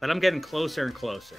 but I'm getting closer and closer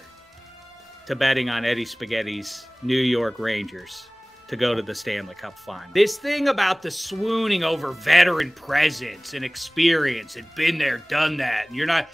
to betting on Eddie Spaghetti's New York Rangers to go to the Stanley Cup final. This thing about the swooning over veteran presence and experience and been there, done that, and you're not,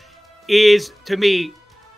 is to me,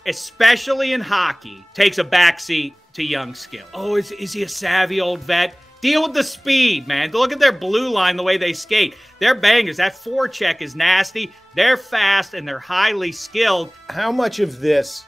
especially in hockey, takes a backseat to young skill. Oh, is, is he a savvy old vet? Deal with the speed, man. Look at their blue line, the way they skate. They're bangers. That forecheck is nasty. They're fast and they're highly skilled. How much of this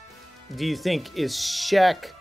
do you think is Shek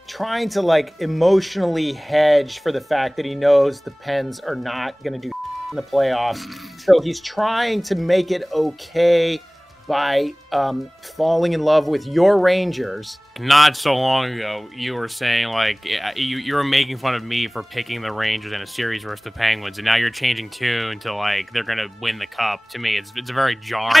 trying to like emotionally hedge for the fact that he knows the Pens are not going to do in the playoffs? So he's trying to make it okay by um, falling in love with your Rangers. Not so long ago, you were saying like you you were making fun of me for picking the Rangers in a series versus the Penguins, and now you're changing tune to like they're gonna win the cup. To me, it's it's a very jarring. I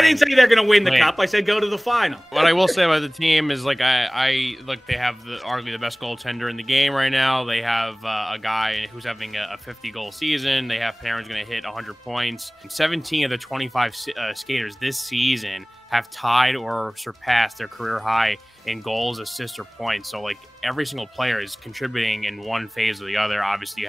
didn't say they're gonna win the Wait. cup. I said go to the final. What I will say about the team is like I I look they have the arguably the best goaltender in the game right now. They have uh, a guy who's having a, a 50 goal season. They have Panarin's gonna hit 100 points. 17 of the 25 uh, skaters this season have tied or surpassed their career high in goals, assists, or points. So like every single player is contributing in one phase or the other. Obviously, you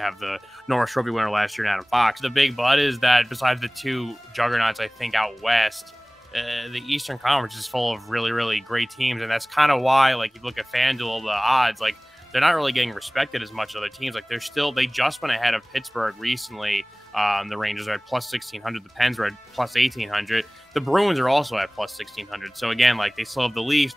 have the Norris Trophy winner last year, Adam Fox. The big but is that besides the two juggernauts, I think out west. Uh, the Eastern Conference is full of really, really great teams, and that's kind of why, like, you look at FanDuel, the odds, like, they're not really getting respected as much as other teams. Like, they're still, they just went ahead of Pittsburgh recently um, the Rangers are at plus 1600. The Pens are at plus 1800. The Bruins are also at plus 1600. So again, like they still have the Leafs,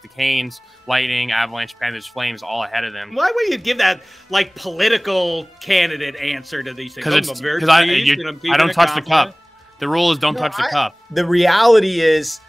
the Canes, Lightning, Avalanche, Panthers, Flames all ahead of them. Why would you give that like political candidate answer to these things? Because I, you, I don't touch confident. the cup. The rule is don't no, touch the I, cup. The reality is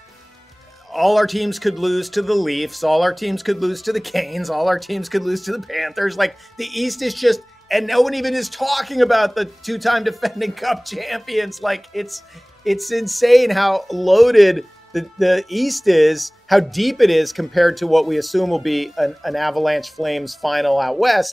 all our teams could lose to the Leafs. All our teams could lose to the Canes. All our teams could lose to the Panthers. Like the East is just and no one even is talking about the two-time defending cup champions like it's it's insane how loaded the, the east is how deep it is compared to what we assume will be an, an avalanche flames final out west